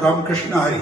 रामकृष्ण हरी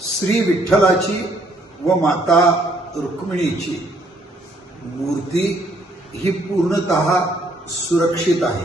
श्री विठ्ठलाची व माता रुक्मिणीची मूर्ती ही पूर्णत सुरक्षित आहे.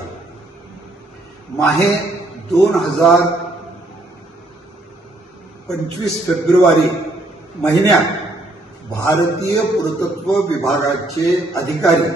माहे दोन हजार पंचवीस फेब्रुवारी महिन्यात भारतीय पुरातत्व विभागाचे अधिकारी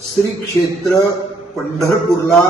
श्री क्षेत्र पंढरपूरला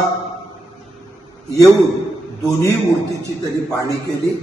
येऊन दोन्ही मूर्तीची त्यांनी पाहणी केली.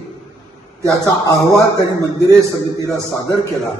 त्याचा अहवाल त्यांनी मंदिरे समितीला सादर केला.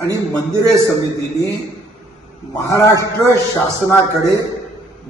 आणि मंदिरे समितीने महाराष्ट्र शासनाकडे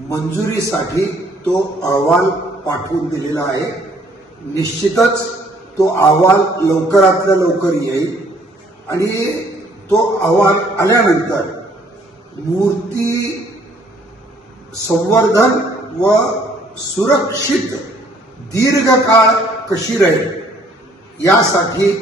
मंजुरीसाठी तो अहवाल पाठवून दिलेला आहे. निश्चितच तो अहवाल लवकरातल्या लवकर येईल. आणि तो अहवाल आल्यानंतर मूर्ती संवर्धन व सुरक्षित दीर्घकाळ कशी राहील? यासाठी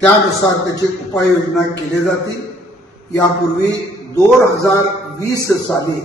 त्यानुसार त्याची उपाययोजना केली जातील यापूर्वी दोन हजार वीस साली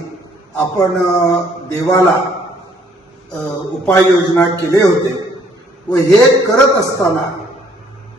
आपण देवाला उपाययोजना केले होते व हे करत असताना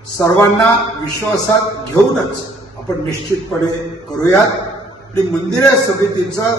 सर्वांना विश्वासात घेऊनच आपण निश्चितपणे करूयात. आणि मंदिरे समितीचं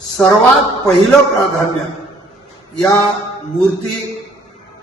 सर्वात पहिलं प्राधान्य या मूर्ती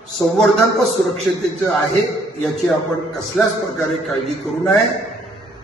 संवर्धन व सुरक्षतेचं आहे याची आपण कसल्याच प्रकारे काळजी करू नये.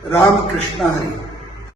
रामकृष्ण हरी.